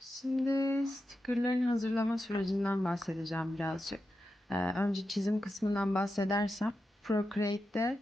Şimdi stickerların hazırlama sürecinden bahsedeceğim birazcık. Ee, önce çizim kısmından bahsedersem Procreate'de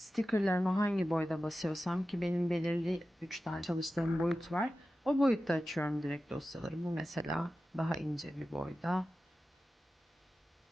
stickerların o hangi boyda basıyorsam ki benim belirli 3 tane çalıştığım boyut var. O boyutta açıyorum direkt dosyaları. Bu mesela daha ince bir boyda.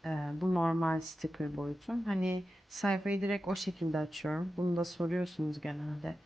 Ee, bu normal sticker boyutum. Hani sayfayı direkt o şekilde açıyorum. Bunu da soruyorsunuz genelde.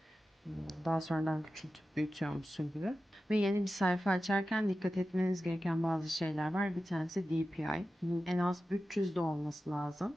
Hmm, Daha sonradan küçültüp büyütüyor musun gibi. Ve yeni bir sayfa açarken dikkat etmeniz gereken bazı şeyler var. Bir tanesi DPI. En az 300'de olması lazım.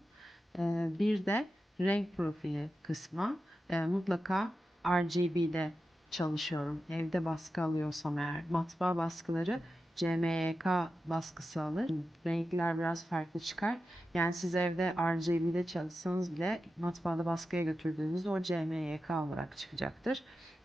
Ee, bir de renk profili kısmı. Ee, mutlaka RGB'de çalışıyorum. Evde baskı alıyorsam eğer. Matbaa baskıları CMYK baskısı alır. Renkler biraz farklı çıkar. Yani siz evde RGB'de çalışsanız bile matbaada baskıya götürdüğünüzde o CMYK olarak çıkacaktır.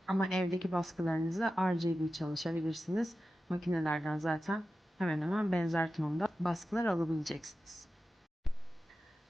Ama evdeki baskılarınızda RGB çalışabilirsiniz. Makinelerden zaten hemen hemen benzer tonda baskılar alabileceksiniz.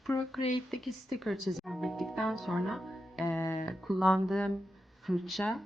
Procreate'deki sticker çizimi bittikten sonra eee, kullandığım fırça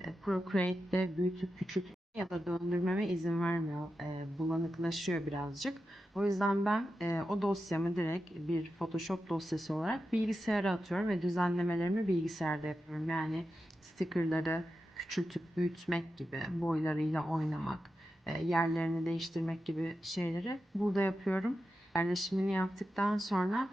e, Procreate'de büyütüp küçültme ya da döndürmeme izin vermiyor. E, bulanıklaşıyor birazcık. O yüzden ben e, o dosyamı direkt bir Photoshop dosyası olarak bilgisayara atıyorum ve düzenlemelerimi bilgisayarda yapıyorum. Yani stickerları küçültüp büyütmek gibi, boylarıyla oynamak, e, yerlerini değiştirmek gibi şeyleri burada yapıyorum. Yerleşimini yaptıktan sonra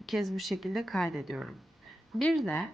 bir kez bu şekilde kaydediyorum. Bir de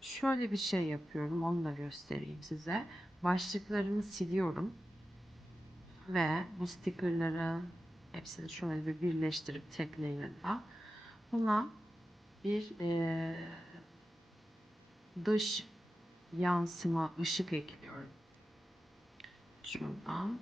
şöyle bir şey yapıyorum, onu da göstereyim size. Başlıklarını siliyorum ve bu stickerları hepsini şöyle bir birleştirip tek layer'da buna bir eee, dış yansıma ışık ekliyorum. Şuradan.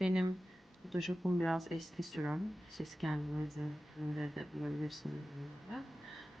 Benim Photoshop'um biraz eski sürüm. Siz kendinizin ürünleri de bulabilirsiniz.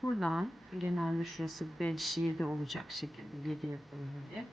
Buradan genelde şurası 5-7 olacak şekilde 7 yapıyorum diye.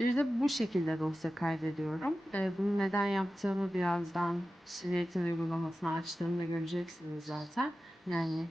Bir de bu şekilde dosya kaydediyorum. Ee, bunu neden yaptığımı birazdan Silhouette'in uygulamasını açtığımda göreceksiniz zaten. Yani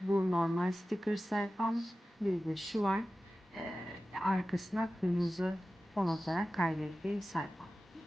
bu normal sticker sayfam. Bir de şu var. Ee, arkasına kırmızı fon atarak kaydettiğim sayfa.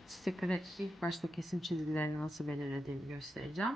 Sticker'ı ilk başta kesim çizgilerini nasıl belirlediğimi göstereceğim.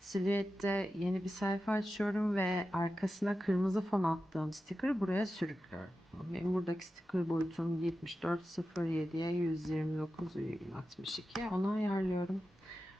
Silhouette'de yeni bir sayfa açıyorum ve arkasına kırmızı fon attığım sticker'ı buraya sürüklüyorum. Benim buradaki sticker boyutum 7407'ye 129,62. Onu ayarlıyorum.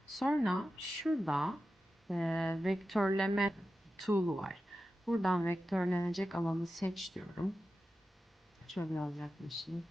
Sonra şurada e, vektörleme tool'u var. Buradan vektörlenecek alanı seç diyorum. Şöyle biraz yaklaşayım.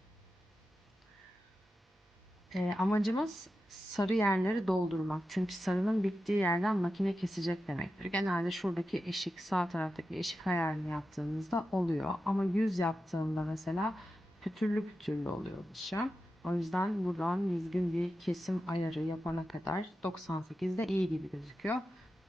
E, amacımız sarı yerleri doldurmak. Çünkü sarının bittiği yerden makine kesecek demektir. Genelde şuradaki eşik, sağ taraftaki eşik ayarını yaptığınızda oluyor. Ama yüz yaptığımda mesela pütürlü pütürlü oluyor dışa. O yüzden buradan düzgün bir kesim ayarı yapana kadar 98'de iyi gibi gözüküyor.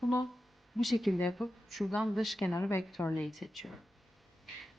Bunu bu şekilde yapıp şuradan dış kenarı vektörleyi seçiyorum.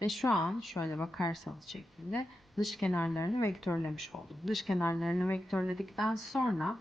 Ve şu an şöyle bakarsanız şeklinde dış kenarlarını vektörlemiş oldum. Dış kenarlarını vektörledikten sonra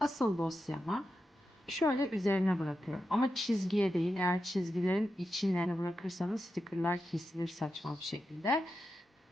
asıl dosyama şöyle üzerine bırakıyorum. Ama çizgiye değil. Eğer çizgilerin içine bırakırsanız stickerlar kesilir saçma bir şekilde.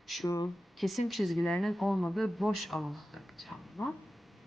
Şu kesim çizgilerinin olmadığı boş alana bırakacağım.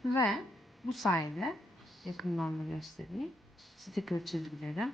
Ve bu sayede yakından da göstereyim. Sticker çizgilerim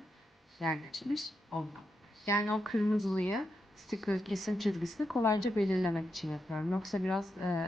yerleşmiş oldu. Yani o kırmızılıyı sticker kesim çizgisini kolayca belirlemek için yapıyorum. Yoksa biraz e,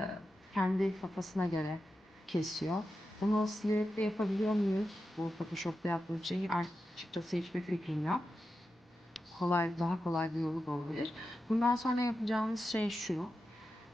kendi kafasına göre kesiyor. Bunu Silhouette'de yapabiliyor muyuz? Bu Photoshop'ta yaptığım şeyi açıkçası hiçbir fikrim yok. Kolay, daha kolay bir yolu olabilir. Bundan sonra yapacağımız şey şu.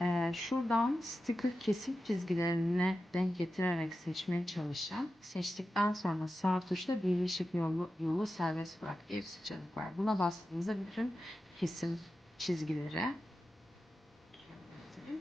Ee, şuradan sticker kesim çizgilerine denk getirerek seçmeye çalışacağım. Seçtikten sonra sağ tuşla birleşik yolu, yolu serbest bırak diye bir seçenek var. Buna bastığınızda bütün kesim çizgileri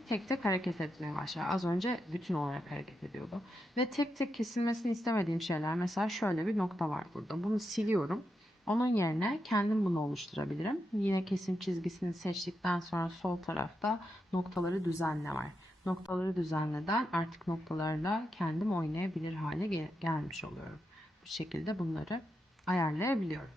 tek tek hareket etmeye başlar. Az önce bütün olarak hareket ediyordu. Ve tek tek kesilmesini istemediğim şeyler mesela şöyle bir nokta var burada. Bunu siliyorum Onun yerine kendim bunu oluşturabilirim. Yine kesim çizgisini seçtikten sonra sol tarafta noktaları düzenle var. Noktaları düzenleden artık noktalarla kendim oynayabilir hale gel- gelmiş oluyorum. Bu şekilde bunları ayarlayabiliyorum.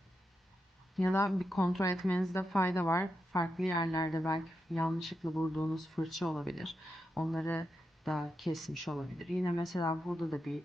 Ya da bir kontrol etmenizde fayda var. Farklı yerlerde belki yanlışlıkla vurduğunuz fırça olabilir. Onları da kesmiş olabilir. Yine mesela burada da bir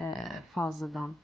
e, fazladan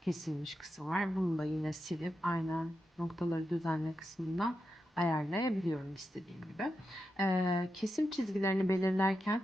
kesilmiş kısım var. Bunu da yine silip aynen noktaları düzenle kısmından ayarlayabiliyorum istediğim gibi. E, kesim çizgilerini belirlerken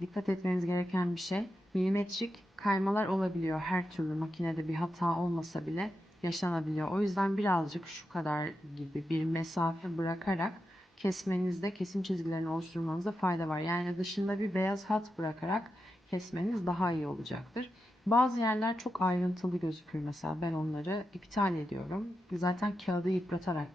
dikkat etmeniz gereken bir şey milimetrik kaymalar olabiliyor. Her türlü makinede bir hata olmasa bile yaşanabiliyor. O yüzden birazcık şu kadar gibi bir mesafe bırakarak kesmenizde kesim çizgilerini oluşturmanızda fayda var. Yani dışında bir beyaz hat bırakarak kesmeniz daha iyi olacaktır. Bazı yerler çok ayrıntılı gözükür mesela ben onları iptal ediyorum. Zaten kağıdı yıpratarak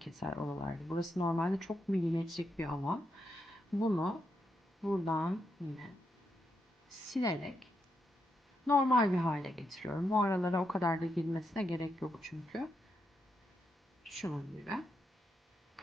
keser oralarda. Burası normalde çok milimetrik bir alan. Bunu buradan yine silerek normal bir hale getiriyorum. Bu aralara o kadar da girmesine gerek yok çünkü. Şunun gibi.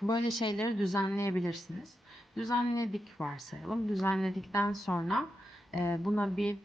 Böyle şeyleri düzenleyebilirsiniz. Düzenledik varsayalım. Düzenledikten sonra e, buna bir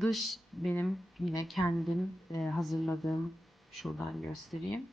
dış benim yine kendim e, hazırladığım şuradan göstereyim.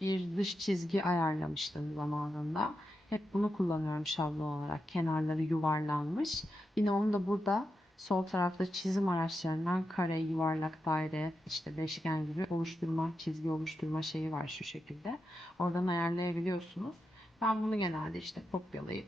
Bir dış çizgi ayarlamıştım zamanında. Hep bunu kullanıyorum şablon olarak. Kenarları yuvarlanmış. Yine onu da burada sol tarafta çizim araçlarından kare, yuvarlak, daire, işte beşgen gibi oluşturma, çizgi oluşturma şeyi var şu şekilde. Oradan ayarlayabiliyorsunuz. Ben bunu genelde işte kopyalayıp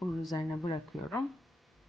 bunun üzerine bırakıyorum.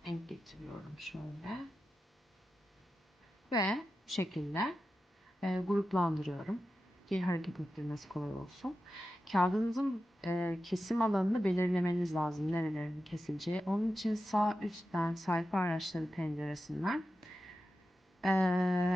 Renk getiriyorum şöyle. Ve bu şekilde e, gruplandırıyorum ki hareket ettirmesi kolay olsun. Kağıdınızın e, kesim alanını belirlemeniz lazım. Nerelerin kesileceği. Onun için sağ üstten sayfa araçları penceresinden e,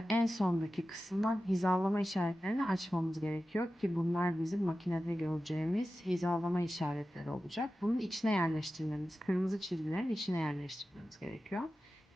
en sondaki kısımdan hizalama işaretlerini açmamız gerekiyor ki bunlar bizim makinede göreceğimiz hizalama işaretleri olacak. Bunun içine yerleştirmemiz, kırmızı çizgilerin içine yerleştirmemiz gerekiyor.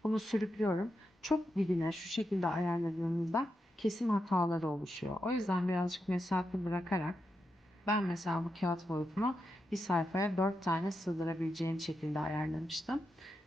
Bunu sürüklüyorum. Çok dibine şu şekilde ayarladığımızda kesim hataları oluşuyor. O yüzden birazcık mesafe bırakarak ben mesela bu kağıt boyutunu bir sayfaya 4 tane sığdırabileceğim şekilde ayarlamıştım.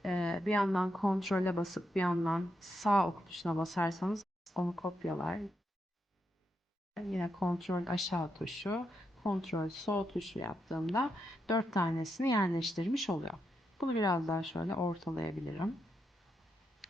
Ee, bir yandan kontrole basıp bir yandan sağ ok tuşuna basarsanız onu kopyalar. Yine kontrol aşağı tuşu, kontrol sol tuşu yaptığımda 4 tanesini yerleştirmiş oluyor. Bunu biraz daha şöyle ortalayabilirim.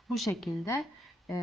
Bu şekilde e,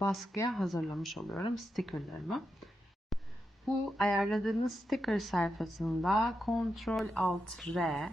baskıya hazırlamış oluyorum stickerlarımı. Bu ayarladığınız sticker sayfasında Ctrl Alt R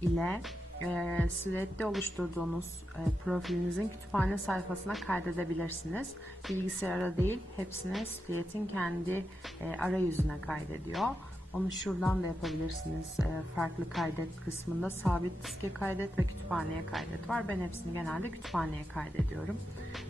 ile e, Slade'de oluşturduğunuz e, profilinizin kütüphane sayfasına kaydedebilirsiniz. Bilgisayara değil, hepsini Slade'in kendi e, arayüzüne kaydediyor. Onu şuradan da yapabilirsiniz. E, farklı kaydet kısmında sabit diske kaydet ve kütüphaneye kaydet var. Ben hepsini genelde kütüphaneye kaydediyorum.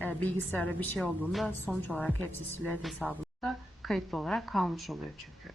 E, bilgisayara bir şey olduğunda sonuç olarak hepsi Slade hesabında kayıtlı olarak kalmış oluyor çünkü.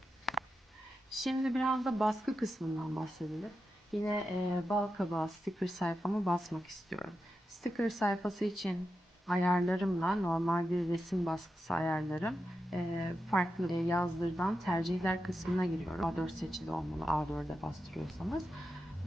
Şimdi biraz da baskı kısmından bahsedelim. Yine e, bal kabağı sticker sayfamı basmak istiyorum. Sticker sayfası için ayarlarımla normal bir resim baskısı ayarlarım e, farklı e, yazdırdan tercihler kısmına giriyorum. A4 seçili olmalı A4'e bastırıyorsanız.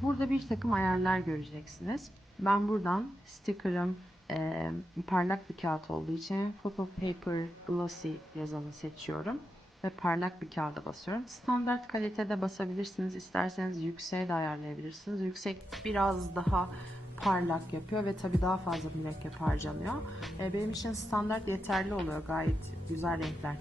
Burada bir takım ayarlar göreceksiniz. Ben buradan sticker'ım e, parlak bir kağıt olduğu için Photo Paper Glossy yazanı seçiyorum ve parlak bir kağıda basıyorum. Standart kalitede basabilirsiniz. İsterseniz yükseğe de ayarlayabilirsiniz. Yüksek biraz daha parlak yapıyor ve tabii daha fazla mürekkep harcanıyor. E, benim için standart yeterli oluyor. Gayet güzel renkler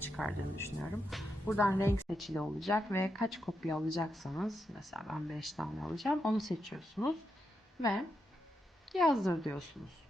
çıkardığını düşünüyorum. Buradan renk seçili olacak ve kaç kopya alacaksanız mesela ben 5 tane alacağım. Onu seçiyorsunuz ve yazdır diyorsunuz.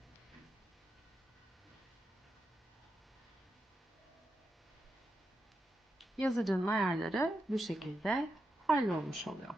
Yazıcının ayarları bu şekilde hallolmuş oluyor.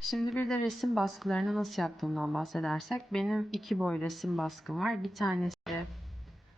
Şimdi bir de resim baskılarını nasıl yaptığımdan bahsedersek benim iki boy resim baskım var. Bir tanesi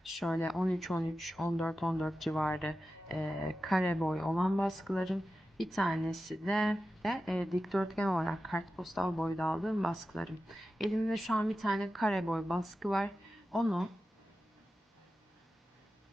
şöyle 13-13, 14-14 civarı e, kare boy olan baskılarım. Bir tanesi de e, dikdörtgen olarak kartpostal boyda aldığım baskılarım. Elimde şu an bir tane kare boy baskı var. Onu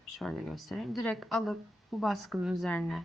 şöyle göstereyim. Direkt alıp bu baskının üzerine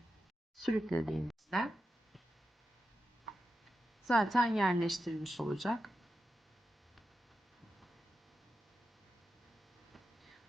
sürüklediğinizde zaten yerleştirilmiş olacak.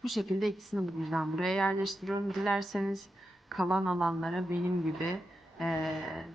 Bu şekilde ikisini birden buraya yerleştiriyorum. Dilerseniz kalan alanlara benim gibi eee,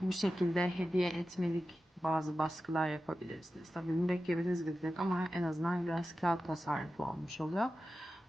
bu şekilde hediye etmelik bazı baskılar yapabilirsiniz. Tabii mürekkebiniz gidecek ama en azından biraz kağıt tasarrufu olmuş oluyor.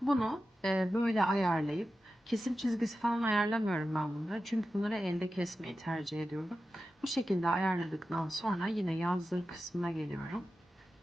Bunu eee, böyle ayarlayıp kesim çizgisi falan ayarlamıyorum ben bunları. Çünkü bunları elde kesmeyi tercih ediyorum. Bu şekilde ayarladıktan sonra yine yazdır kısmına geliyorum.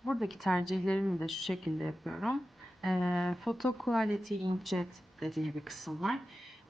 Buradaki tercihlerimi de şu şekilde yapıyorum. Ee, Photo Quality Inkjet dediği bir kısım var.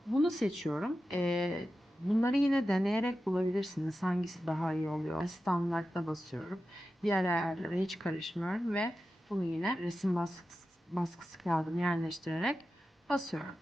Bunu seçiyorum. Ee, bunları yine deneyerek bulabilirsiniz. Hangisi daha iyi oluyor. Standartta basıyorum. Diğer ayarlara hiç karışmıyorum ve bunu yine resim baskısı, baskısı kağıdını yerleştirerek basıyorum.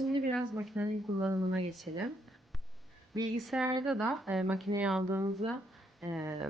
Şimdi biraz makinenin kullanımına geçelim. Bilgisayarda da e, makineyi aldığınızda e,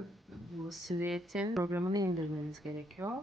bu Silhouette'in programını indirmeniz gerekiyor.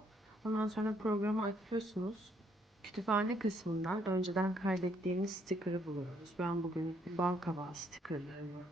Ondan sonra programı açıyorsunuz. Kütüphane kısmından önceden kaydettiğimiz sticker'ı buluyoruz. Ben bugün kabağı sticker'larımı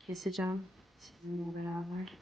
keseceğim sizinle beraber.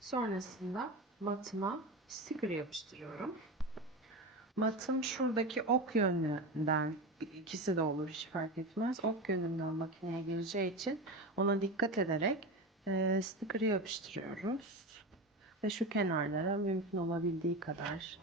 Sonrasında matıma sticker yapıştırıyorum. Matım şuradaki ok yönünden ikisi de olur hiç fark etmez. Ok yönünden makineye gireceği için ona dikkat ederek e, sticker'ı yapıştırıyoruz. Ve şu kenarlara mümkün olabildiği kadar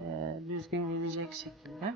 e, düzgün gelecek şekilde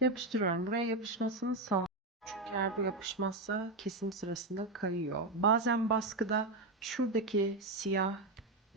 yapıştırıyorum. Buraya yapışmasını sağ çünkü eğer bu yapışmazsa kesim sırasında kayıyor. Bazen baskıda şuradaki siyah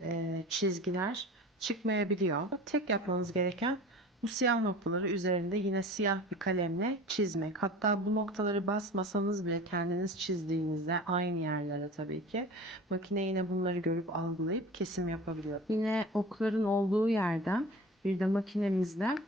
e, çizgiler çıkmayabiliyor. Tek yapmanız gereken bu siyah noktaları üzerinde yine siyah bir kalemle çizmek. Hatta bu noktaları basmasanız bile kendiniz çizdiğinizde aynı yerlere tabii ki makine yine bunları görüp algılayıp kesim yapabiliyor. Yine okların olduğu yerden bir de makinemizde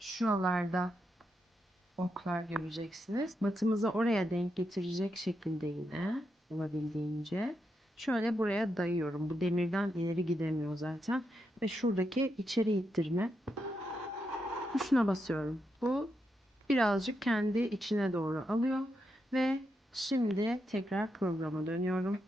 şuralarda oklar göreceksiniz. Batımızı oraya denk getirecek şekilde yine olabildiğince şöyle buraya dayıyorum. Bu demirden ileri gidemiyor zaten. Ve şuradaki içeri ittirme tuşuna basıyorum. Bu birazcık kendi içine doğru alıyor. Ve şimdi tekrar programa dönüyorum.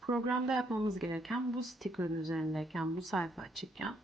Programda yapmamız gereken bu sticker'ın üzerindeyken bu sayfa açıkken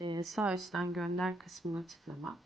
e, sağ üstten gönder kısmına tıklamak.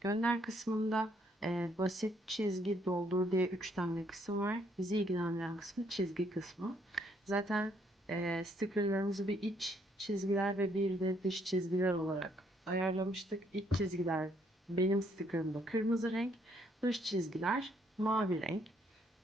Gönder kısmında e, basit çizgi doldur diye 3 tane kısım var. Bizi ilgilendiren kısmı çizgi kısmı. Zaten e, stickerlarımızı bir iç çizgiler ve bir de dış çizgiler olarak ayarlamıştık. İç çizgiler benim stickerımda kırmızı renk, dış çizgiler mavi renk.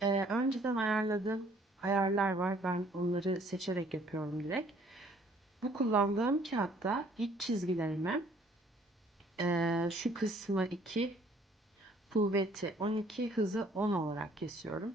E, önceden ayarladığım ayarlar var. Ben onları seçerek yapıyorum direkt. Bu kullandığım kağıtta iç çizgilerimi e, şu kısmı 2 kuvveti 12 hızı 10 olarak kesiyorum.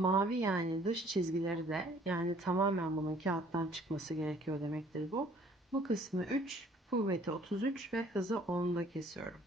Mavi yani dış çizgileri de yani tamamen bunun kağıttan çıkması gerekiyor demektir bu. Bu kısmı 3 kuvveti 33 ve hızı 10'da kesiyorum.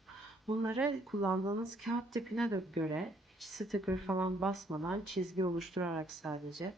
Bunları kullandığınız kağıt tipine de göre hiç sticker falan basmadan çizgi oluşturarak sadece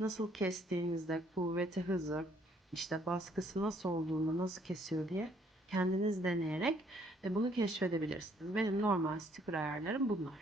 nasıl kestiğinizde kuvveti hızı işte baskısı nasıl olduğunu nasıl kesiyor diye kendiniz deneyerek e, bunu keşfedebilirsiniz. Benim normal sticker ayarlarım bunlar.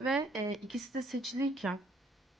Ve e, ikisi de seçiliyken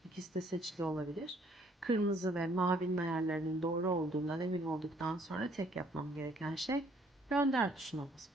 ikisi de seçili olabilir. Kırmızı ve mavinin ayarlarının doğru olduğundan emin olduktan sonra tek yapmam gereken şey gönder tuşuna basmak.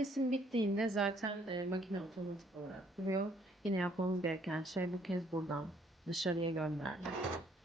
Kesim bittiğinde zaten e, makine otomatik olarak duruyor. Yine yapmamız gereken şey bu kez buradan dışarıya göndermek.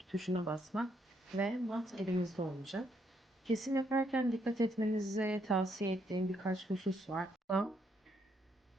Tuşuna basmak ve mat elimizde olacak. Kesim yaparken dikkat etmenizi tavsiye ettiğim birkaç husus var.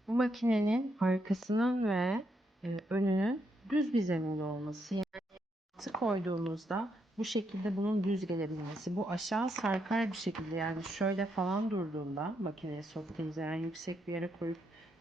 Bu makinenin arkasının ve e, önünün düz bir zeminde olması. Yani koyduğumuzda bu şekilde bunun düz gelebilmesi. Bu aşağı sarkar bir şekilde yani şöyle falan durduğunda makineye soktuğunuzda yani yüksek bir yere koyup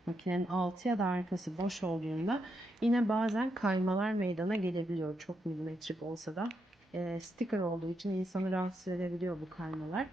makinenin altı ya da arkası boş olduğunda yine bazen kaymalar meydana gelebiliyor. Çok milimetrik olsa da e, sticker olduğu için insanı rahatsız edebiliyor bu kaymalar.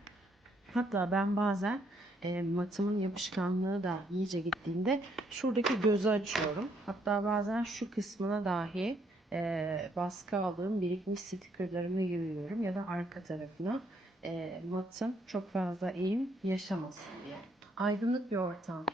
Hatta ben bazen e, matımın yapışkanlığı da iyice gittiğinde şuradaki gözü açıyorum. Hatta bazen şu kısmına dahi e, baskı aldığım birikmiş stickerlarımı yürüyorum ya da arka tarafına e, matım çok fazla eğim yaşamasın diye. Aydınlık bir ortam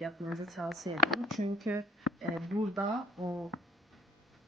yapmanızı tavsiye ederim. Çünkü e, burada o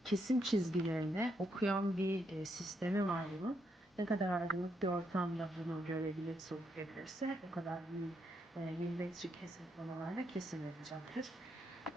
kesim çizgilerini okuyan bir e, sistemi var bunun. Ne kadar aydınlık bir ortamda bunu görebilirse, okuyabilirse o kadar iyi e, milimetrik hesaplamalarla kesim yapacaktır.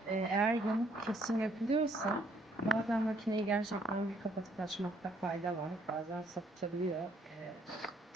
E, eğer yamuk kesim yapılıyorsa bazen makineyi gerçekten bir kapatıp açmakta fayda var. Bazen sapıtabiliyor e,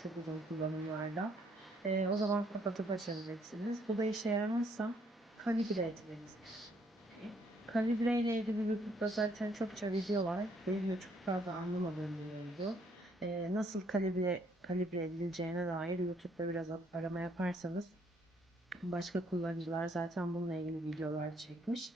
çok uzun kullanımlarda. E, o zaman kapatıp açabileceksiniz. Bu da işe yaramazsa kalibre etmeniz Kalibre ile ilgili YouTube'da zaten çokça video var. Benim de çok fazla anlamadığım bir oldu. Ee, nasıl kalibre, kalibre edileceğine dair YouTube'da biraz arama yaparsanız başka kullanıcılar zaten bununla ilgili videolar çekmiş.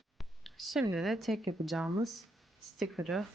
Şimdi de tek yapacağımız sticker'ı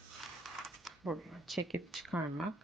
buradan çekip çıkarmak.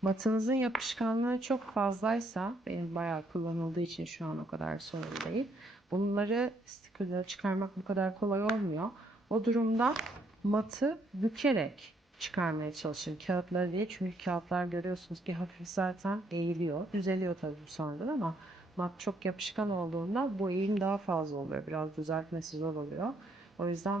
Matınızın yapışkanlığı çok fazlaysa, benim bayağı kullanıldığı için şu an o kadar sorun değil. Bunları stickerları çıkarmak bu kadar kolay olmuyor. O durumda matı bükerek çıkarmaya çalışın. Kağıtları değil çünkü kağıtlar görüyorsunuz ki hafif zaten eğiliyor. Düzeliyor tabii sonradan ama mat çok yapışkan olduğunda bu eğim daha fazla oluyor. Biraz düzeltmesi zor oluyor. O yüzden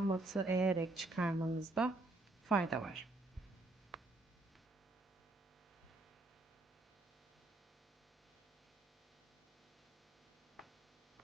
matı eğerek çıkarmanızda fayda var.